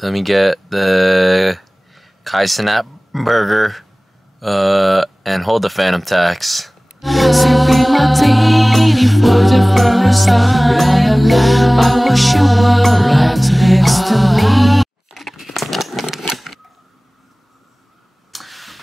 Let me get the Kai Cenat burger uh, and hold the phantom tax. This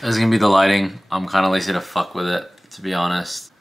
is gonna be the lighting. I'm kind of lazy to fuck with it, to be honest.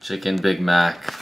Chicken Big Mac.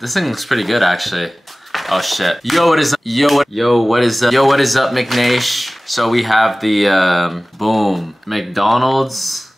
This thing looks pretty good, actually. Oh shit. Yo, what is up? Yo, what? Yo, what is up? Yo, what is up, McNaish? So we have the, um, boom, McDonald's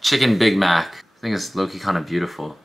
Chicken Big Mac. I think it's low-key kind of beautiful.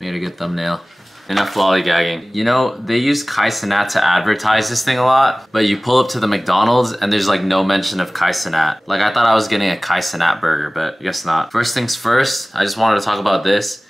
Made a good thumbnail. Enough lollygagging. You know, they use Kai Cenat to advertise this thing a lot, but you pull up to the McDonald's and there's like no mention of Kai Cenat. Like I thought I was getting a Kai Cenat burger, but I guess not. First things first, I just wanted to talk about this.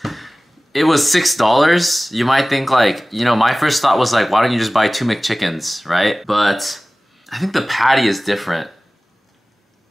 It was $6. You might think like, you know, my first thought was like, why don't you just buy two McChickens, right? But I think the patty is different.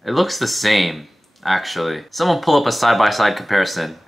It looks the same, actually. Someone pull up a side-by-side -side comparison.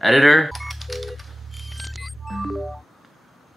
Editor,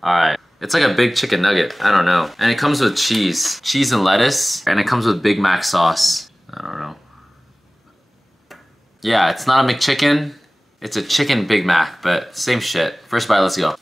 Alright. It's like a big chicken nugget. I don't know. And it comes with cheese. Cheese and lettuce. And it comes with Big Mac sauce. I don't know. Yeah, it's not a McChicken. It's a chicken Big Mac, but same shit. First bite, let's go.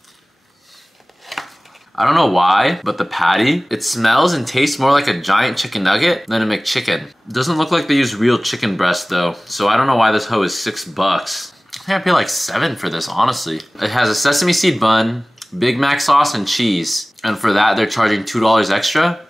I don't know why, but the patty, it smells and tastes more like a giant chicken nugget than a McChicken. Doesn't look like they use real chicken breast though, so I don't know why this hoe is six bucks. I think I pay like seven for this, honestly. It has a sesame seed bun, Big Mac sauce and cheese. And for that, they're charging $2 extra.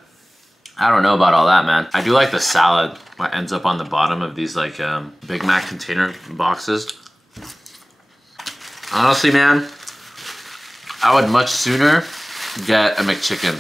I don't know about all that, man. I do like the salad what ends up on the bottom of these like um, Big Mac container boxes. Honestly, man, I would much sooner get a McChicken.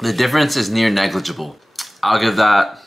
The difference is near negligible. I'll give that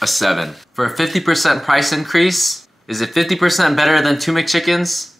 a seven. For a 50% price increase, is it 50% better than two McChickens?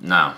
No.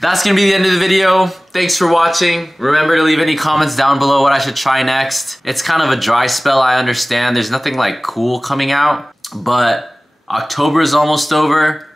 That's gonna be the end of the video. Thanks for watching. Remember to leave any comments down below what I should try next. It's kind of a dry spell, I understand. There's nothing like cool coming out, but October is almost over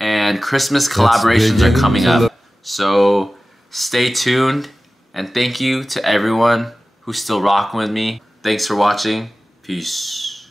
and Christmas collaborations are coming up. So stay tuned and thank you to everyone who's still rocking with me. Thanks for watching. Peace.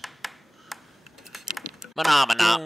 Phenomena.